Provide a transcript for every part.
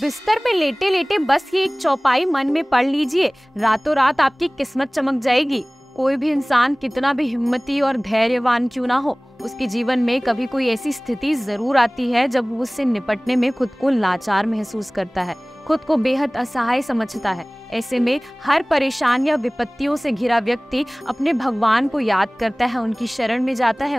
बिस्तर में लेटे लेटे बस ये एक चौपाई मन में पढ़ लीजिए। रातों रात आपकी किस्मत चमक जाएगी। कोई भी इंसान कितना भी हिम्मती और धैर्यवान क्यों ना हो। उसके जीवन में कभी कोई ऐसी स्थिति ज़रूर आती है जब वो उससे निपटने में खुद को लाचार महसूस करता है, खुद को बेहद असहाय समझता है। ऐसे में हर परेशान या विपत्तियों से घिरा व्यक्ति अपने भगवान को याद करता है, उनकी शरण में जाता है,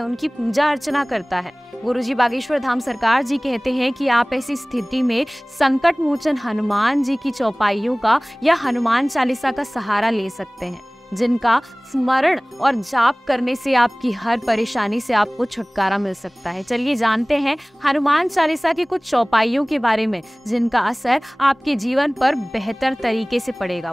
उनकी पूजा अर्चना करता है। गुरु जी बागेश्वर धाम सरकार जी कहते हैं कि आप ऐसी स्थिति में संकट मोचन हनुमान जी की चौपाइयों का या हनुमान चालीसा का सहारा ले सकते हैं। जिनका स्मरण और जाप करने से आपकी हर परेशानी से आपको छुटकारा मिल सकता है। चलिए जानते हैं हनुमान चालीसा की कुछ चौपाइयों के बारे में, जिनका असर आपके जीवन पर बेहतर तरीके से पड़ेगा।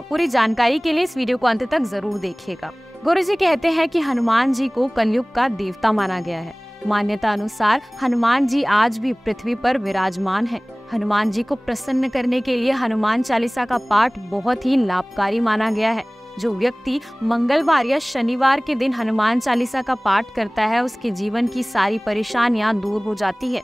पूरी जानकारी के लिए इस वीडियो को अंत तक ज़रूर देखिएगा। गुरु जी कहते हैं कि हनुमान जी को कलयुग का देवता माना गया है। मान्यता अनुसार हनुमान जी आज भी पृथ्वी पर विराजमान है। हनुमान जी को प्रसन्न करने के लिए हनुमान चालीसा का पाठ बहुत ही लाभकारी माना गया है। जो व्यक्ति मंगलवार या शनिवार के दिन हनुमान चालीसा का पाठ करता है, उसके जीवन की सारी परेशानियाँ दूर हो जाती है।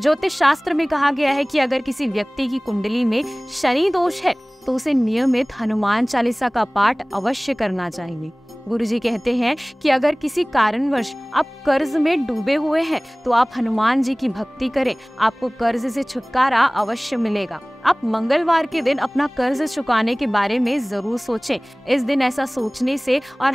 ज्योतिष शास्त्र में कहा गया है कि अगर किसी व्यक्ति की कुंडली में शनि दोष है तो उसे नियमित हनुमान चालीसा का पाठ अवश्य करना चाहिए। गुरु जी कहते हैं कि अगर किसी कारणवश आप कर्ज में डूबे हुए हैं तो आप हनुमान जी की भक्ति करें। आपको कर्ज से छुटकारा अवश्य मिलेगा। आप मंगलवार के दिन अपना कर्ज चुकाने के बारे में ज़रूर सोचें। इस दिन ऐसा सोचने से और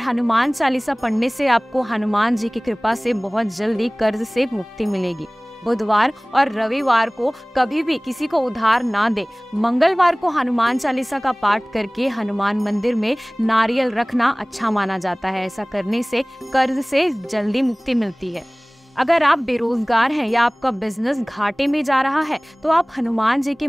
हनुमान चालीसा पढ़ने से आपको हनुमान जी की कृपा से बहुत जल्दी कर्ज से मुक्ति मिलेगी। बुधवार और रविवार को कभी भी किसी को उधार ना दे। मंगलवार को हनुमान चालीसा का पाठ करके हनुमान मंदिर में नारियल रखना अच्छा माना जाता है। ऐसा करने से कर्ज से जल्दी मुक्ति मिलती है। अगर आप बेरोजगार हैं या आपका बिज़नेस घाटे में जा रहा है तो आप हनुमान जी के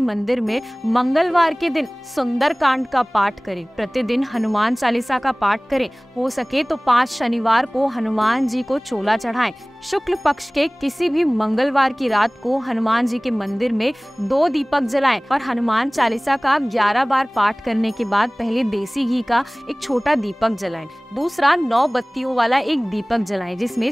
मंदिर में मंगलवार के दिन सुंदर कांड का पाठ करें। प्रतिदिन हनुमान चालीसा का पाठ करें। हो सके तो पाँच शनिवार को हनुमान जी को चोला चढ़ाएँ। शुक्ल पक्ष के किसी भी मंगलवार की रात को हनुमान जी के मंदिर में दो दीपक जलाएँ और हनुमान चालीसा का ग्यारह बार पाठ करने के बाद पहले देसी घी का एक छोटा दीपक जलाएँ। दूसरा नौ बत्तियों वाला एक दीपक जलाएँ, जिसमें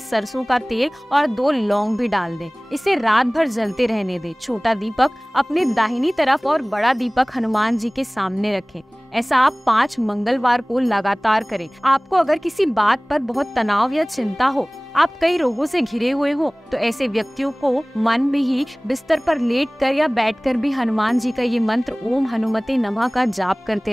सरसों का तेल और दो लौंग भी डाल दें। इसे रात भर जलते रहने दें। छोटा दीपक अपने दाहिनी तरफ़ और बड़ा दीपक हनुमान जी के सामने रखें। ऐसा आप पाँच मंगलवार को लगातार करें। आपको अगर किसी बात पर बहुत तनाव या चिंता हो, आप कई रोगों से घिरे हुए हो तो ऐसे व्यक्तियों को मन में ही बिस्तर पर लेट कर या बैठ कर भी हनुमान जी का ये मंत्र, ओम हनुमते नमः का जाप करते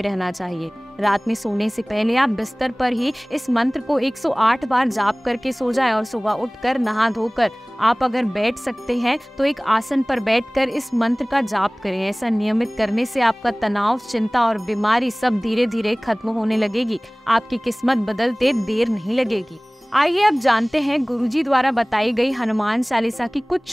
रहना चाहिए। रात में सोने से पहले आप बिस्तर पर ही इस मंत्र को 108 बार जाप करके सो जाएँ और सुबह उठकर नहा धोकर आप अगर बैठ सकते हैं तो एक आसन पर बैठकर इस मंत्र का जाप करें। ऐसा नियमित करने से आपका तनाव, चिंता और बीमारी सब धीरे धीरे खत्म होने लगेगी। आपकी किस्मत बदलते देर नहीं लगेगी। आइए अब जानते हैं गुरुजी द्वारा बताई गई हनुमान चालीसा की कुछ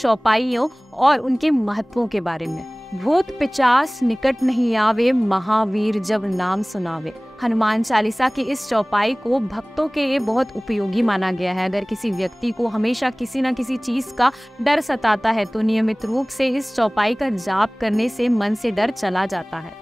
चौपाइयों और उनके महत्वों के बारे में। भूत पिचास निकट नहीं आवे, महावीर जब नाम सुनावे। हनुमान चालीसा की इस चौपाई को भक्तों के लिए बहुत उपयोगी माना गया है। अगर किसी व्यक्ति को हमेशा किसी न किसी चीज़ का डर सताता है तो नियमित रूप से इस चौपाई का जाप करने से मन से डर चला जाता है।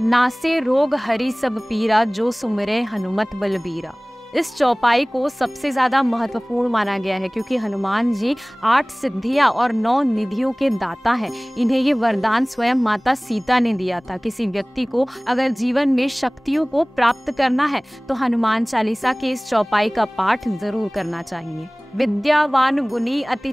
नासे रोग हरी सब पीरा, जो सुमरे हनुमत बलबीरा। इस चौपाई को सबसे ज़्यादा महत्वपूर्ण माना गया है क्योंकि हनुमान जी आठ सिद्धियाँ और नौ निधियों के दाता हैं। इन्हें ये वरदान स्वयं माता सीता ने दिया था। किसी व्यक्ति को अगर जीवन में शक्तियों को प्राप्त करना है तो हनुमान चालीसा के इस चौपाई का पाठ ज़रूर करना चाहिए। विद्यावान गुनी अति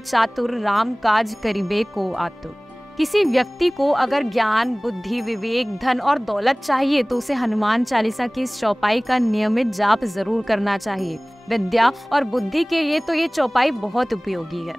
चातुर राम काज करीबे को आतुर। किसी व्यक्ति को अगर ज्ञान, बुद्धि, विवेक, धन और दौलत चाहिए तो उसे हनुमान चालीसा की इस चौपाई का नियमित जाप ज़रूर करना चाहिए। विद्या और बुद्धि के लिए तो ये चौपाई बहुत उपयोगी है।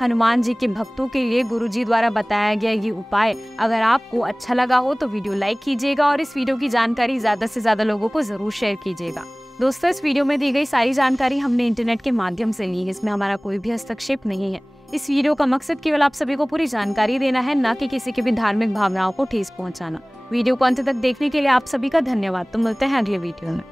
हनुमान जी के भक्तों के लिए गुरु जी द्वारा बताया गया ये उपाय, अगर आपको अच्छा लगा हो तो वीडियो लाइक कीजिएगा और इस वीडियो की जानकारी ज़्यादा से ज़्यादा लोगों को ज़रूर शेयर कीजिएगा। दोस्तों, इस वीडियो में दी गई सारी जानकारी हमने इंटरनेट के माध्यम से ली है, इसमें हमारा कोई भी हस्तक्षेप नहीं है। इस वीडियो का मकसद केवल आप सभी को पूरी जानकारी देना है, न कि किसी की भी धार्मिक भावनाओं को ठेस पहुंचाना। वीडियो को अंत तक देखने के लिए आप सभी का धन्यवाद। तो मिलते हैं अगले वीडियो में।